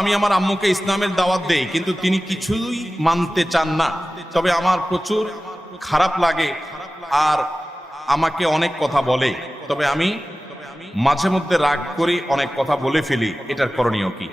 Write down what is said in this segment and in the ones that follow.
আমি আমার আম্মুকে ইসলামের দাওয়াত দেই, কিন্তু তিনি কিছুই মানতে চান না। তবে আমার প্রচুর খারাপ লাগে আর আমাকে অনেক কথা বলে। তবে আমি মাঝে মধ্যে রাগ করি অনেক কথা বলে ফেলি, এটার করণীয় কি?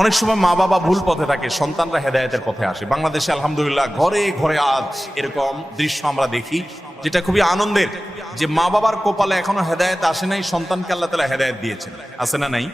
অনেক সময় মা বাবা ভুল পথে থাকে, সন্তানরা হেদায়েতের পথে আসে। বাংলাদেশে আলহামদুলিল্লাহ ঘরে ঘরে আজ এরকম দৃশ্য আমরা দেখি, যেটা খুবই আনন্দের যে মা বাবার কপালে এখনও হেদায়েত আসে নাই, সন্তানকে আল্লাহ তালা হেদায়েত দিয়েছেন। আছে না নাই?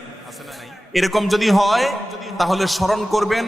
এরকম যদি হয়, তাহলে স্মরণ করবেন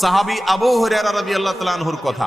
সাহাবি আবু হরিয়ারা রাদি আল্লাহ তালানহুর কথা।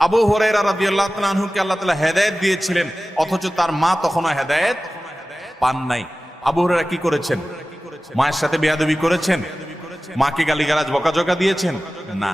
আবু হরেরা রাদি আল্লাহ তালানহুকে আল্লাহ তালা হেদায়েত দিয়েছিলেন, অথচ তার মা তখনও হেদায়েত পান নাই। আবু হরেরা কি করেছেন? মায়ের সাথে বেয়াদবি করেছেন? মাকে গালিগালাজ বকাঝকা দিয়েছেন? না।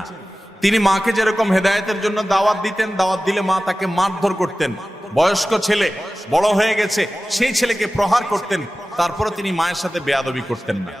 তিনি মাকে যেরকম হেদায়েতের জন্য দাওয়াত দিতেন, দাওয়াত দিলে মা তাকে মারধর করতেন। বয়স্ক ছেলে, বড় হয়ে গেছে, সেই ছেলেকে প্রহার করতেন তারপরে তিনি মায়ের সাথে বেয়াদবি করতেন না।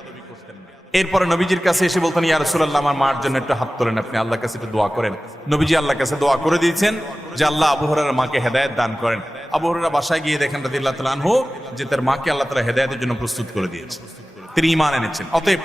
এরপরে নবীজির কাছে এসে বলতেন, ইয়া রাসূলুল্লাহ, আমার মার জন্য একটু হাত তোলেন আপনি, আল্লাহর কাছে একটু দোয়া করেন। নবীজি আল্লাহর কাছে দোয়া করে দিয়েছেন যে আল্লাহ আবু মাকে হেদায়েত দান করেন। আবু হুরায়রা বাসায় গিয়ে দেখেন, রাদিয়াল্লাহু তাআলা আনহু, যে তার মাকে আল্লাহ তাআলা হেদায়েতের জন্য প্রস্তুত করে দিয়েছে। তিনি ঈমান এনেছেন। অতএব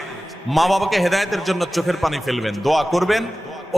মা বাবাকে হেদায়েতের জন্য চোখের পানি ফেলবেন, দোয়া করবেন,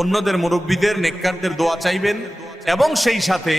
অন্যদের মুরব্বীদের, নেককারদের দোয়া চাইবেন এবং সেই সাথে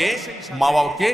মা বাবাকে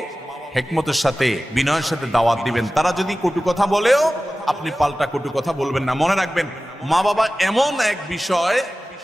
হেকমতের সাথে, বিনয়ের সাথে দাওয়াত দিবেন। তারা যদি কটু কথা বলেও, আপনি পাল্টা কটু কথা বলবেন না। মনে রাখবেন, মা বাবা এমন এক বিষয়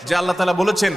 যে আল্লাহ তালা বলেছেন,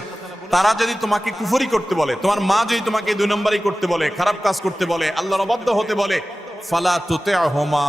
তারা যদি তোমাকে কুফরি করতে বলে, তোমার মা যদি তোমাকে দুই নম্বরই করতে বলে, খারাপ কাজ করতে বলে, আল্লাহর অবাধ্য হতে বলে, ফালা তুতে হোমা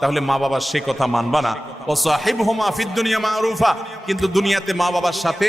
তাহলে মা বাবার সে কথা মানবা না। ও সাহেব হোমা ফিদ দুনিয়া মারুফা। কিন্তু দুনিয়াতে মা বাবার সাথে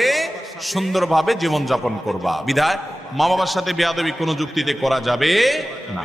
সুন্দরভাবে জীবনযাপন করবা। বিধায়, মা বাবার সাথে বেয়াদবি কোনো যুক্তিতে করা যাবে না।